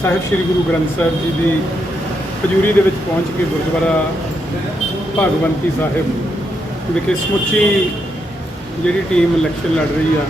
ਸਾਹਿਬ ਸ੍ਰੀ ਗੁਰੂ ਗ੍ਰੰਥ ਸਾਹਿਬ ਜੀ ਦੀ ਹਜ਼ੂਰੀ ਦੇ ਵਿੱਚ ਪਹੁੰਚ ਕੇ ਗੁਰਦੁਆਰਾ ਭਗਵੰਤੀ ਸਾਹਿਬ ਵਿਖੇ ਸਮੁੱਚੀ ਜਿਹੜੀ ਟੀਮ ਇਲੈਕਸ਼ਨ ਲੜ ਰਹੀ ਆ,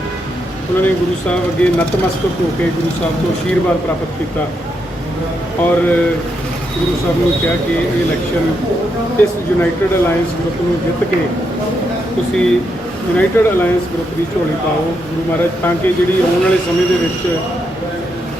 ਉਹਨਾਂ ਨੇ ਗੁਰੂ ਸਾਹਿਬ ਅੱਗੇ ਨਤਮਸਤਕ ਹੋ ਕੇ ਗੁਰੂ ਸਾਹਿਬ ਤੋਂ ਆਸ਼ੀਰਵਾਦ ਪ੍ਰਾਪਤ ਕੀਤਾ ਔਰ ਗੁਰੂ ਸਾਹਿਬ ਨੂੰ ਕਿਹਾ ਕਿ ਇਹ ਇਲੈਕਸ਼ਨ ਇਸ ਯੂਨਾਈਟਿਡ ਅਲਾਈਅੰਸ ਗਰੁੱਪ ਨੂੰ ਜਿੱਤ ਕੇ ਤੁਸੀਂ ਯੂਨਾਈਟਿਡ ਅਲਾਈਅੰਸ ਗਰੁੱਪ ਦੀ ਝੋਲੀ ਪਾਓ। ਗੁਰੂ ਮਹਾਰਾਜ, ਤਾਂ ਕਿ ਜਿਹੜੀ ਆਉਣ ਵਾਲੇ ਸਮੇਂ ਦੇ ਵਿੱਚ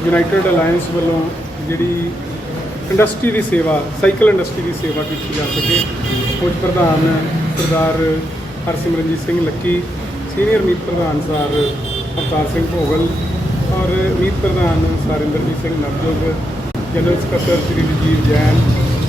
ਯੂਨਾਈਟਿਡ ਅਲਾਈਅੰਸ ਵੱਲੋਂ ਜਿਹੜੀ ਇੰਡਸਟਰੀ ਦੀ ਸੇਵਾ ਸਾਈਕਲ ਇੰਡਸਟਰੀ ਦੀ ਸੇਵਾ ਕੀਤੀ ਜਾ ਸਕੇ। ਕੁਝ ਪ੍ਰਧਾਨ ਸਰਦਾਰ ਹਰਸਿਮਰਨਜੀਤ ਸਿੰਘ ਲੱਕੀ ਸੀਨੀਅਰ ਮੀਤ ਪ੍ਰਧਾਨ ਸਰ ਅਵਤਾਰ ਸਿੰਘ ਭੋਗਲ ਔਰ ਮੀਤ ਪ੍ਰਧਾਨ ਸਰ ਇੰਦਰਜੀਤ ਸਿੰਘ ਨਵਜੋਗ ਜਨਰਲ ਸਕੱਤਰ ਸ੍ਰੀ ਰਜੀਵ ਜੈਨ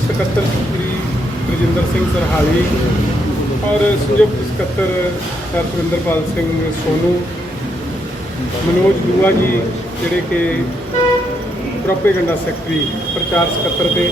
ਸਕੱਤਰ ਸ੍ਰੀ ਰਜਿੰਦਰ ਸਿੰਘ ਸਰਹਾਲੀ ਔਰ ਸੰਯੁਕਤ ਸਕੱਤਰ ਸਰ ਸੁਰਿੰਦਰਪਾਲ ਸਿੰਘ ਸੋਨੂ ਮਨੋਜ ਦੂਆ ਜੀ, ਜਿਹੜੇ ਕਿ ਪ੍ਰੋਪੇਗੈਂਡਾ ਸੈਕਟਰੀ, ਪ੍ਰਚਾਰ ਸਕੱਤਰ ਤੇ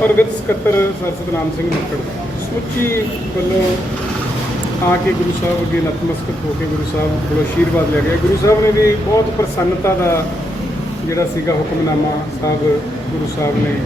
ਪ੍ਰਗਤ ਸਕੱਤਰ ਸਰ ਸਤਨਾਮ ਸਿੰਘ ਮੱਕੜ। ਸਮੁੱਚੀ ਵੱਲੋਂ ਆ ਕੇ ਗੁਰੂ ਸਾਹਿਬ ਅੱਗੇ ਨਤਮਸਤਕ ਹੋ ਕੇ ਗੁਰੂ ਸਾਹਿਬ ਕੋਲੋਂ ਆਸ਼ੀਰਵਾਦ ਲਿਆ ਗਿਆ। ਗੁਰੂ ਸਾਹਿਬ ਨੇ ਵੀ ਬਹੁਤ ਪ੍ਰਸੰਨਤਾ ਦਾ ਜਿਹੜਾ ਸੀਗਾ ਹੁਕਮਨਾਮਾ ਸਾਹਿਬ ਗੁਰੂ ਸਾਹਿਬ ਨੇ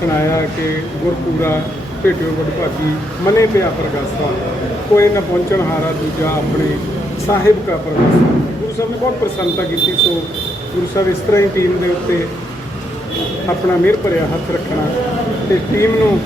ਸੁਣਾਇਆ ਕਿ ਗੁਰਪੂਰਾ ਭੇਟਿਓ ਗੁਰ ਭਾਗੀ ਮਨੇ ਤੇ ਪ੍ਰਗਾਸਾ ਕੋਈ ਨਾ ਪਹੁੰਚਣ ਹਾਰਾ ਦੂਜਾ ਆਪਣੇ ਸਾਹਿਬ ਕਾ ਪ੍ਰਗਾਸਾ ਗੁਰੂ ਸਾਹਿਬ ਨੇ ਬਹੁਤ ਪ੍ਰਸੰਨਤਾ ਕੀਤੀ, ਸੋ ਗੁਰੂ ਸਾਹਿਬ ਇਸ ਤਰ੍ਹਾਂ ਹੀ ਟੀਮ ਦੇ ਉੱਤੇ ਆਪਣਾ ਮਿਹਰ ਭਰਿਆ ਹੱਥ ਰੱਖਣਾ ਤੇ ਟੀਮ ਨੂੰ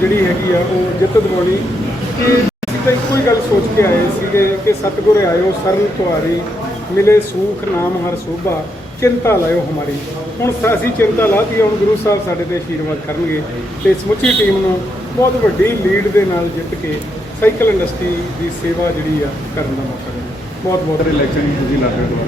ਜਿਹੜੀ ਹੈਗੀ ਆ ਉਹ ਜਿੱਤ ਦਿਵਾਉਣੀ। ਕਿ ਅਸੀਂ ਤਾਂ ਇੱਕੋ ਹੀ ਗੱਲ ਸੋਚ ਕੇ ਆਏ ਸੀਗੇ ਕਿ ਸਤਿਗੁਰ ਆਇਓ, ਸਰਨ ਤੁਹਾਰੀ, ਮਿਲੇ ਸੂਖ ਨਾਮ ਹਰ ਸੋਭਾ, ਚਿੰਤਾ ਲਾਇਓ ਹਮਾਰੀ। ਹੁਣ ਅਸੀਂ ਚਿੰਤਾ ਲਾਤੀ, ਹੁਣ ਗੁਰੂ ਸਾਹਿਬ ਸਾਡੇ ਤੇ ਆਸ਼ੀਰਵਾਦ ਕਰਨਗੇ ਤੇ ਸਮੁੱਚੀ ਟੀਮ ਨੂੰ ਬਹੁਤ ਵੱਡੀ ਲੀਡ ਦੇ ਨਾਲ ਜਿੱਤ ਕੇ ਸਾਈਕਲ ਇੰਡਸਟਰੀ ਦੀ ਸੇਵਾ ਜਿਹੜੀ ਆ ਕਰਨ ਦਾ ਮੌਕਾ ਮਿਲਿਆ। ਬਹੁਤ ਬਹੁਤ ਇਲੈਕਸ਼ਨ ਤੁਸੀਂ ਲੜ ਰਹੇ ਹੋ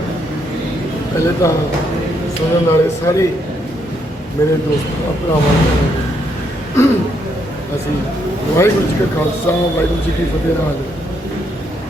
ਪਹਿਲੇ ਤਾਂ ਸੁਣਨ ਵਾਲੇ ਸਾਰੇ ਮੇਰੇ ਦੋਸਤ ਭਰਾਵਾਂ ਨੂੰ ਅਸੀਂ ਵਾਹਿਗੁਰੂ ਜੀ ਕਾ ਖਾਲਸਾ, ਵਾਹਿਗੁਰੂ ਜੀ ਕੀ ਫਤਿਹ ਨਾਲ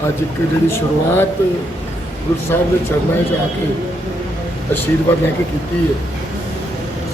ਅੱਜ ਇੱਕ ਜਿਹੜੀ ਸ਼ੁਰੂਆਤ ਗੁਰੂ ਸਾਹਿਬ ਦੇ ਚਰਨਾਂ 'ਚ ਆ ਕੇ ਆਸ਼ੀਰਵਾਦ ਲੈ ਕੇ ਕੀਤੀ ਹੈ।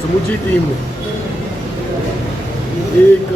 ਸਮੁੱਚੀ ਟੀਮ ਨੇ। ਇਹ ਇੱਕ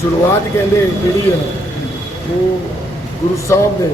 ਸ਼ੁਰੂਆਤ ਕਹਿੰਦੇ ਜਿਹੜੀ ਹੈ, ਉਹ ਗੁਰੂ ਸਾਹਿਬ ਦੇ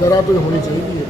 ਦਰਾਂ ਤੋਂ ਹੋਣੀ ਚਾਹੀਦੀ ਹੈ।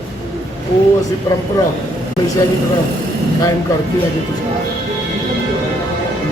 ਉਹ ਅਸੀਂ ਪਰੰਪਰਾ ਹਮੇਸ਼ਾ ਦੀ ਤਰ੍ਹਾਂ ਕਾਇਮ ਕਰਕੇ ਅੱਗੇ ਕੁਝ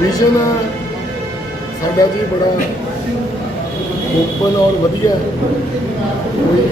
ਵਿਜ਼ਨ ਸਾਡਾ ਜੀ ਬੜਾ ਓਪਨ ਔਰ ਵਧੀਆ ਹੈ। ਕੋਈ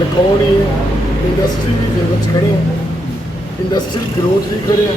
ਲਕਾਉ ਹੈ ਇੰਡਸਟਰੀ ਦੀ ਫੇਵਰ ਖੜੇ ਹਾਂ। ਗਰੋਥ ਵੀ ਖੜੇ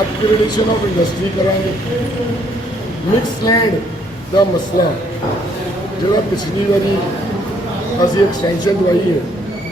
ਅਪਗ੍ਰੇਡੇਸ਼ਨ ਆਫ ਇੰਡਸਟਰੀ ਕਰਾਂਗੇ। ਮਿਕਸ ਲੈਂਡ ਦਾ ਮਸਲਾ ਜਿਹੜਾ ਪਿਛਲੀ ਵਾਰੀ ਅਸੀਂ ਐਕਸਟੈਂਸ਼ਨ ਦਵਾਈ ਹੈ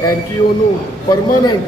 ਐਰਕੀ ਉਹਨੂੰ ਪਰਮਾਨੈਂਟ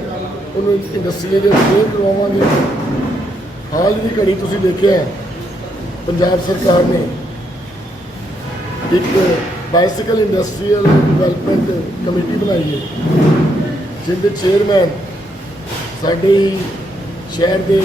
ਉਹਨੂੰ ਇੰਡਸਟਰੀ ਦੇ ਫੇਰ ਕਰਵਾਵਾਂਗੇ ਹਾਲ ਦੀ ਘੜੀ ਤੁਸੀਂ ਦੇਖਿਆ ਪੰਜਾਬ ਸਰਕਾਰ ਨੇ ਇੱਕ ਬਾਈਸਾਈਕਲ ਇੰਡਸਟਰੀਅਲ ਡਿਵੈਲਪਮੈਂਟ ਕਮੇਟੀ ਬਣਾਈ ਹੈ ਜਿਹਦੇ ਚੇਅਰਮੈਨ ਸਾਡੇ ਸ਼ਹਿਰ ਦੇ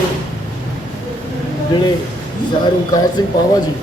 ਜਿਹੜੇ ਸਰ ਓਂਕਾਰ ਸਿੰਘ ਪਾਵਾ ਜੀ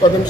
ਪਦਮ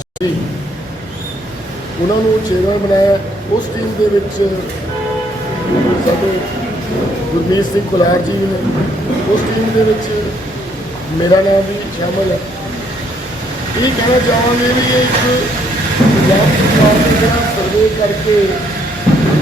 ਉਹਨਾਂ ਨੂੰ ਚੇਅਰਮੈਨ ਬਣਾਇਆ। ਉਸ ਟੀਮ ਦੇ ਵਿੱਚ ਸਾਡੇ ਗੁਰਮੀਤ ਸਿੰਘ ਕੁਲਾਰ ਜੀ ਨੇ। ਉਸ ਟੀਮ ਦੇ ਵਿੱਚ ਮੇਰਾ ਨਾਮ ਵੀ ਸ਼ਾਮਲ ਹੈ। ਇਹ ਕਹਿਣਾ ਚਾਹਾਂਗੇ ਵੀ ਇਹ ਇੱਕ ਪੰਜਾਬ ਸਰਕਾਰ ਨੇ ਜਿਹੜਾ ਸਰਵੇ ਕਰਕੇ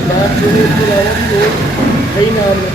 ਨਾਮ ਜਿਹੜੇ ਇਸ ਤੋਂ ਇਲਾਵਾ ਵੀ ਹੋਰ ਕਈ ਨਾਮ ਨੇ।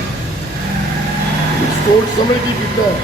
ਸੋਚ ਸਮਝ ਕੇ ਕੀਤਾ। ਹੈ।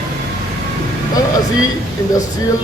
ਤਾਂ ਅਸੀਂ ਇੰਡਸਟਰੀਅਲ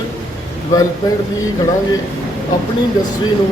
ਡਿਵੈਲਪਮੈਂਟ ਦੀ ਖੜਾਂਗੇ। ਆਪਣੀ ਇੰਡਸਟਰੀ ਨੂੰ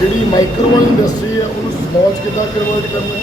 ਜਿਹੜੀ ਮਾਈਕਰੋ ਵਾਲੀ ਇੰਡਸਟਰੀ ਹੈ, ਉਹਨੂੰ ਸਮਾਲ ਕਿੱਦਾਂ ਕਨਵਰਟ ਕਰਨਾ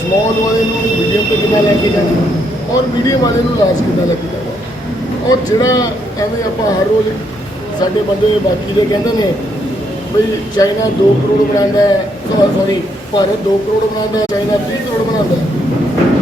ਸਮਾਲ ਵਾਲੇ ਨੂੰ ਮੀਡੀਅਮ ਤੇ ਕਿੱਦਾਂ ਲੈ ਕੇ ਜਾਣਾ ਔਰ ਮੀਡੀਅਮ ਵਾਲੇ ਨੂੰ ਲਾਰਜ ਕਿੱਦਾਂ ਲੈ ਕੇ ਜਾਣਾ ਔਰ ਜਿਹੜਾ ਐਵੇਂ ਆਪਾਂ ਹਰ ਰੋਜ਼ ਸਾਡੇ ਬੰਦੇ ਬਾਕੀ ਦੇ ਕਹਿੰਦੇ ਨੇ ਬਈ ਚਾਈਨਾ 2 ਕਰੋੜ ਬਣਾਉਂਦਾ ਹੈ ਸੌਰੀ ਭਾਰਤ 2 ਕਰੋੜ ਬਣਾਉਂਦਾ ਹੈ ਚਾਈਨਾ 30 ਕਰੋੜ ਬਣਾਉਂਦਾ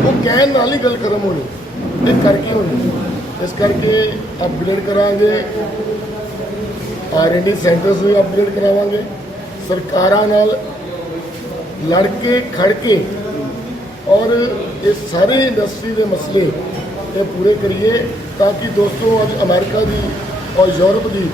ਉਹ ਕਹਿਣ ਨਾਲ ਹੀ ਗੱਲ ਖਤਮ ਹੋਣੀ ਇਹ ਕਰਕੇ ਹੋਣੀ ਇਸ ਕਰਕੇ ਅਪਗ੍ਰੇਡ ਕਰਾਂਗੇ। ਆਰ ਐਂਡ ਡੀ ਸੈਂਟਰਸ ਵੀ ਅਪਗ੍ਰੇਡ ਕਰਾਵਾਂਗੇ। ਸਰਕਾਰਾਂ ਨਾਲ ਲੜ ਕੇ ਖੜ ਕੇ ਔਰ ਇਹ ਸਾਰੇ ਇੰਡਸਟਰੀ ਦੇ ਮਸਲੇ ਇਹ ਪੂਰੇ ਕਰੀਏ ਤਾਂ ਕਿ ਦੋਸਤੋ, ਅੱਜ ਅਮਰੀਕਾ ਦੀ ਔਰ ਯੂਰਪ ਦੀ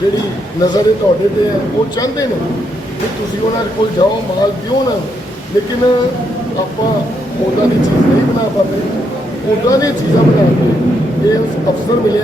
ਜਿਹੜੀ ਨਜ਼ਰ ਇਹ ਤੁਹਾਡੇ ਤੇ ਹੈ, ਉਹ ਚਾਹੁੰਦੇ ਨੇ ਕਿ ਤੁਸੀਂ ਉਹਨਾਂ ਕੋਲ ਜਾਓ, ਮਾਲ ਦਿਓ ਨਾ। ਲੇਕਿਨ ਆਪਾਂ ਉਹਨਾਂ ਦੀ ਚੀਜ਼ ਨਹੀਂ ਬਣਾ ਪਾਉਂਦੇ। ਉਹਨਾਂ ਦੀ ਚੀਜ਼ਾਂ ਬਣਾ ਕੇ ਇਹ ਉਸ ਅਫਸਰ ਮਿਲੇ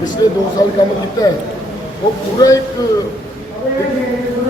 ਪਿਛਲੇ 2 ਸਾਲ ਕੰਮ ਕੀਤਾ ਹੈ ਉਹ ਪੂਰਾ ਇੱਕ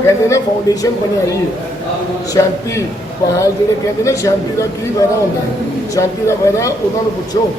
ਕਹਿੰਦੇ ਨਾ ਫਾਊਂਡੇਸ਼ਨ ਬਣਾਈ ਹੈ ਸ਼ਾਂਤੀ ਬਹਾਲ ਜਿਹੜੇ ਕਹਿੰਦੇ ਨੇ ਸ਼ਾਂਤੀ ਦਾ ਕੀ ਫਾਇਦਾ ਹੁੰਦਾ ਹੈ ਸ਼ਾਂਤੀ ਦਾ ਫਾਇਦਾ ਉਹਨਾਂ ਨੂੰ ਪੁੱਛੋ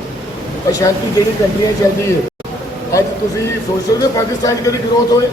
ਅਸ਼ਾਂਤੀ ਜਿਹੜੀ ਕੰਟਰੀਆਂ ਚੱਲਦੀ ਹੈ ਅੱਜ ਤੁਸੀਂ ਸੋਚ ਸਕਦੇ ਹੋ ਪਾਕਿਸਤਾਨ 'ਚ ਕਦੀ ਗਰੋਥ ਹੋਏ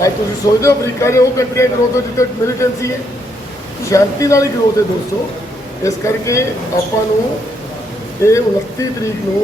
ਅੱਜ ਤੁਸੀਂ ਸੋਚਦੇ ਹੋ ਅਫਰੀਕਾ ਦੇ ਉਹ ਕੰਟਰੀਆਂ ਗਰੋਥ ਹੋ ਜਿੱਥੇ ਮਿਲੀਟੈਂਸੀ ਹੈ ਸ਼ਾਂਤੀ ਨਾਲ ਹੀ ਗਰੋਥ ਹੈ ਦੋਸਤੋ ਇਸ ਕਰਕੇ ਆਪਾਂ ਨੂੰ ਇਹ 29 ਤਰੀਕ ਨੂੰ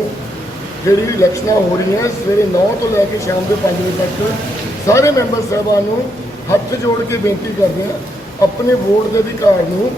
ਜਿਹੜੀ ਇਲੈਕਸ਼ਨਾਂ ਹੋ ਰਹੀਆਂ, ਸਵੇਰੇ 9 ਤੋਂ ਲੈ ਕੇ ਸ਼ਾਮ ਦੇ 5 ਵਜੇ ਤੱਕ ਸਾਰੇ ਮੈਂਬਰ ਸਾਹਿਬਾਨ ਨੂੰ ਹੱਥ ਜੋੜ ਕੇ ਬੇਨਤੀ ਕਰਦੇ ਹਾਂ, ਆਪਣੇ ਵੋਟ ਦੇ ਅਧਿਕਾਰ ਨੂੰ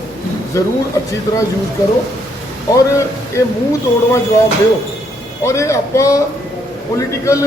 ਜ਼ਰੂਰ ਅੱਛੀ ਤਰ੍ਹਾਂ ਯੂਜ਼ ਕਰੋ ਔਰ ਇਹ ਮੂੰਹ ਤੋੜਵਾ ਜਵਾਬ ਦਿਓ ਔਰ ਇਹ ਆਪਾਂ ਪੋਲੀਟੀਕਲ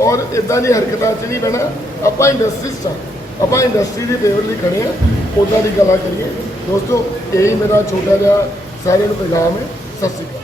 ਔਰ ਇਦਾਂ ਦੀ ਹਰਕਤਾਂ 'ਚ ਨਹੀਂ ਬਹਿਣਾ, ਆਪਾਂ ਇੰਡਸਟਰੀਸਟ ਆ ਆਪਾਂ ਇੰਡਸਟਰੀ ਦੇ ਫੇਵਰ ਲਈ ਖੜੇ ਆ ਉੱਦਾਂ ਦੀ ਗੱਲਾਂ ਕਰੀਏ। ਦੋਸਤੋ, ਇਹੀ ਮੇਰਾ ਛੋਟਾ ਜਿਹਾ ਸਾਰਿਆਂ ਨੂੰ ਪੈਗਾਮ ਹੈ। ਸਤਿ ਸ਼੍ਰੀ ਅਕਾਲ।